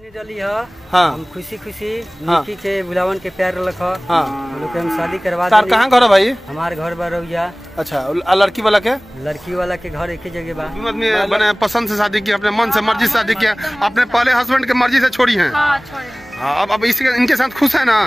डली ह हाँ। हम खुशी खुशी। निकी के बुलावन के प्यार रख हाँ हम के हम शादी करवा तार कहाँ घर भाई हमार घर बा रउया अच्छा लड़की वाला के लड़की वाला के घर एक ही जगह बा आदमी बने पसंद से शादी की अपने मन से मर्ज़ी से शादी किया अपने पहले हस्बैंड के मर्ज़ी से छोड़ी हैं हाँ छोड़े हाँ, अब अब इसके इनके साथ खुश है ना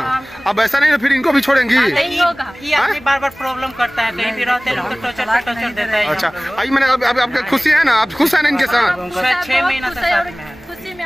अब ऐसा नहीं फिर इनको भी छोड़ेंगी ये बार बार प्रॉब्लम करता है कहीं भी रहते हैं तो टॉर्चर पे टॉर्चर देता है अच्छा आई मैंने अब आपके खुशी है ना आप खुश है ना इनके साथ छह महीना से साथ में है खुशी में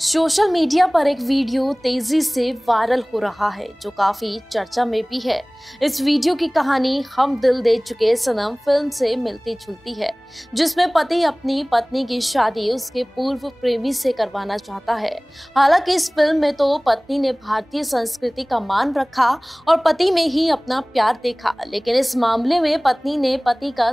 सोशल मीडिया पर एक वीडियो तेज़ी से वायरल हो रहा है, जो काफ़ी चर्चा में भी है। इस वीडियो की कहानी हम दिल दे चुके सनम फ़िल्म से मिलती जुलती है, जिसमें पति अपनी पत्नी की शादी उसके पूर्व प्रेमी से करवाना चाहता है। हालाँकि इस फ़िल्म में तो पत्नी ने भारतीय संस्कृति का मान रखा और पति में ही अपना प्यार देखा, लेकिन इस मामले में पत्नी ने पति का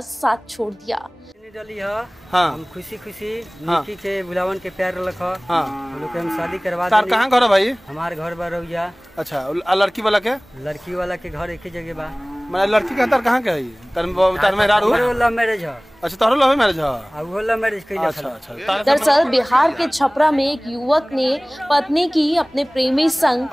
साथ छोड़ दिया। डली ह। हाँ। हम खुशी खुशी हाँ। निकी के बुलावन के प्यार रख हाँ। हम लोग हम शादी करवा तार कहाँ घर है भाई? हमारे घर बा रउया अच्छा लड़की वाला के? लड़की वाला के घर एक ही जगह बा। मैं लड़की का तार कहाँ के है तार तार मेहरारू हमरो लव मैरिज ह अच्छा तोहरो लव मैरिज है उहो लव मैरिज कइले अच्छा अच्छा दरअसल बिहार के छपरा में एक युवक ने पत्नी की अपने प्रेमी संग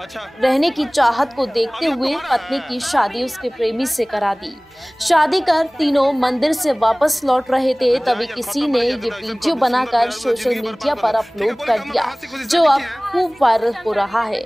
रहने की चाहत को देखते हुए पत्नी की शादी उसके प्रेमी से करा दी। शादी कर तीनों मंदिर से वापस लौट रहे थे तभी किसी ने ये वीडियो बनाकर सोशल मीडिया पर अपलोड कर दिया जो अब खूब वायरल हो रहा है।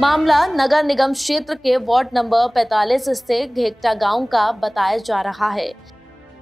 मामला नगर निगम क्षेत्र के वार्ड नंबर 45 स्थित घेकटा गाँव का बताया जा रहा है।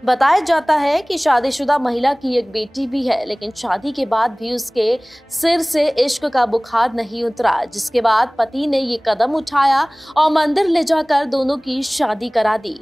बताया जाता है कि शादीशुदा महिला की एक बेटी भी है, लेकिन शादी के बाद भी उसके सिर से इश्क का बुखार नहीं उतरा, जिसके बाद पति ने ये कदम उठाया और मंदिर ले जाकर दोनों की शादी करा दी।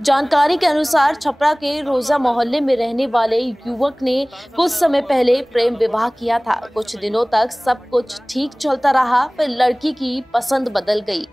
जानकारी के अनुसार छपरा के रोजा मोहल्ले में रहने वाले युवक ने कुछ समय पहले प्रेम विवाह किया था। कुछ दिनों तक सब कुछ ठीक चलता रहा, फिर लड़की की पसंद बदल गई।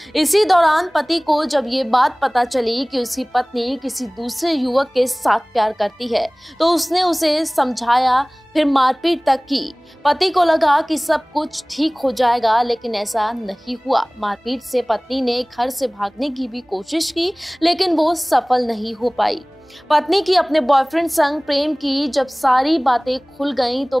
इसी दौरान पति को जब ये बात पता चली कि उसकी पत्नी किसी दूसरे युवक के साथ प्यार करती है तो उसने उसे समझाया, फिर मारपीट तक की। पति को लगा कि सब कुछ ठीक हो जाएगा, लेकिन ऐसा नहीं हुआ। मारपीट से पत्नी ने घर से भागने की भी कोशिश की, लेकिन वो सफल नहीं हो पाई। पत्नी की अपने बॉयफ्रेंड संग प्रेम की जब सारी बातें खुल गईं तो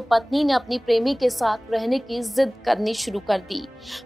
पत्नी ने अपनी प्रेमी के साथ रहने की जिद करनी शुरू कर दी।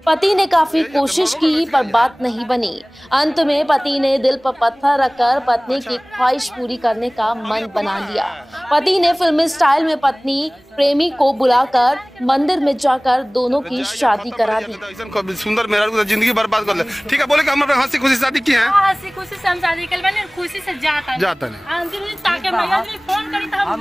पति ने काफ़ी कोशिश की पर बात नहीं बनी। अंत में पति ने दिल पर पत्थर रखकर पत्नी की ख्वाहिश पूरी करने का मन बना लिया। पति ने फिल्मी स्टाइल में पत्नी प्रेमी को बुलाकर मंदिर में जाकर दोनों की शादी करा दी। सुंदर मेरा ज़िंदगी बर्बाद कर ले। ठीक है बोले कि हम अपने हँसी खुशी शादी की है? हाँ हँसी खुशी से हम शादी कर बने खुशी से जाता जाता नहीं। हाँ, ताके फ़ोन करी तो हम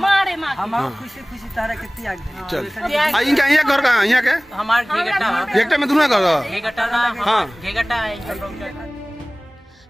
मारे मार। हम हम खुशी खुशी तारा के त्याग दे चल। आ इनका यहाँ घर का यहाँ के? हमार घेगटा एकटा में दोनों घर घेगटा हाँ। घेगटा है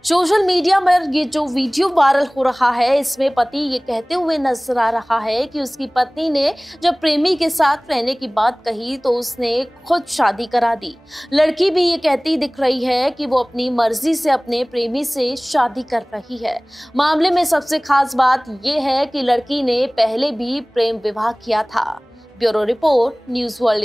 सोशल मीडिया पर ये जो वीडियो वायरल हो रहा है, इसमें पति ये कहते हुए नज़र आ रहा है कि उसकी पत्नी ने जब प्रेमी के साथ रहने की बात कही तो उसने खुद शादी करा दी। लड़की भी ये कहती दिख रही है कि वो अपनी मर्ज़ी से अपने प्रेमी से शादी कर रही है। मामले में सबसे खास बात ये है कि लड़की ने पहले भी प्रेम विवाह किया था। Bureau report, News World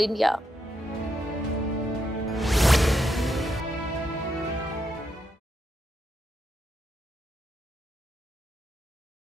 India.